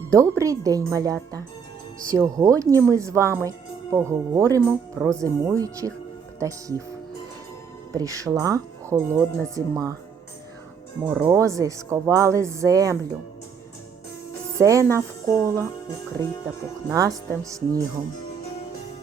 Добрий день, малята! Сьогодні ми з вами поговоримо про зимуючих птахів. Прийшла холодна зима. Морози сковали землю. Все навколо укрито пухнастим снігом.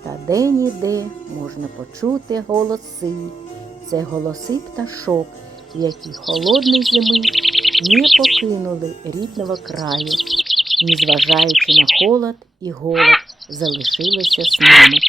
Та де-ніде можна почути голоси. Це голоси пташок, які холодної зими не покинули рідного краю, ні зважаючи на холод і голод, залишилися з ними.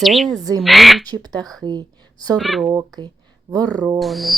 Це зимуючі птахи, сороки, ворони,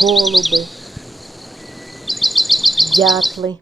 голуби, дятли,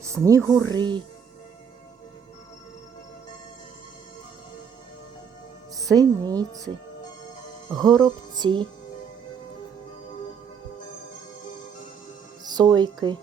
снігури, синиці, горобці, сойки.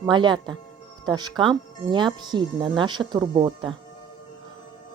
Малята, пташкам необхідна наша турбота.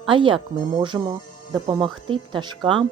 А як ми можемо допомогти пташкам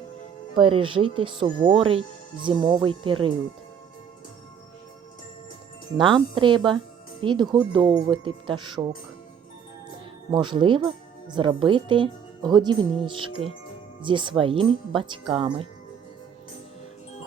пережити суворий зимовий період? Нам треба підгодовувати пташок. Можливо, зробити годівнички зі своїми батьками.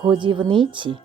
Годівниці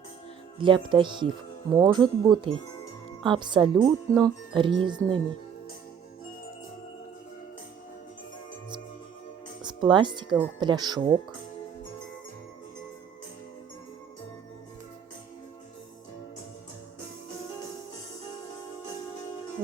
для птахів можуть бути абсолютно різними. З- пластикових пляшок.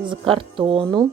З картону.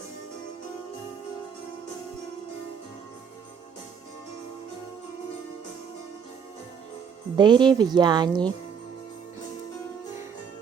Дерев'яні.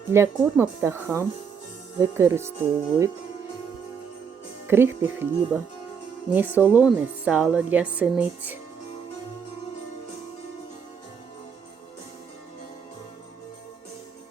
Для корму птахам використовують крихти хліба, несолоне сало для синиць.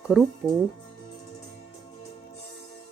Крупу,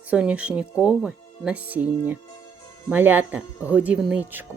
соняшникове насіння, малята годівничку.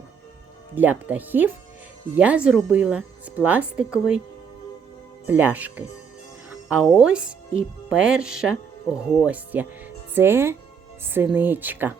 Для птахів я зробила з пластикової пляшки. А ось і перша гостя. Це синичка.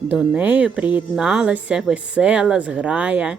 До неї приєдналася весела зграя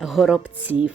горобців.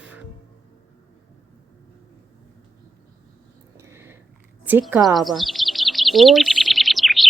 Цікаво. Ось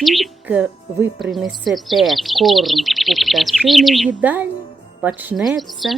тільки ви принесете корм у пташини їдальні, почнеться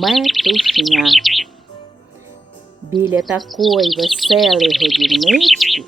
метушня. Біля такої веселої годівнички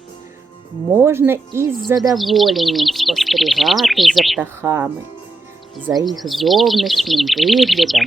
можна із задоволенням спостерігати за птахами, за їх зовнішнім виглядом,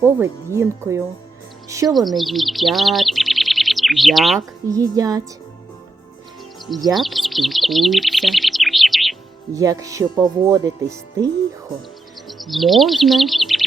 поведінкою, що вони їдять, як їдять як спілкуються. Якщо поводитись тихо, можна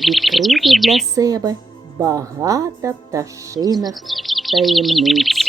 відкрити для себе багато пташиних таємниць.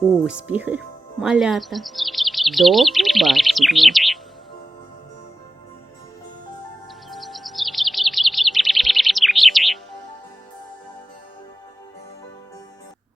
Успіхи, малята! До побачення!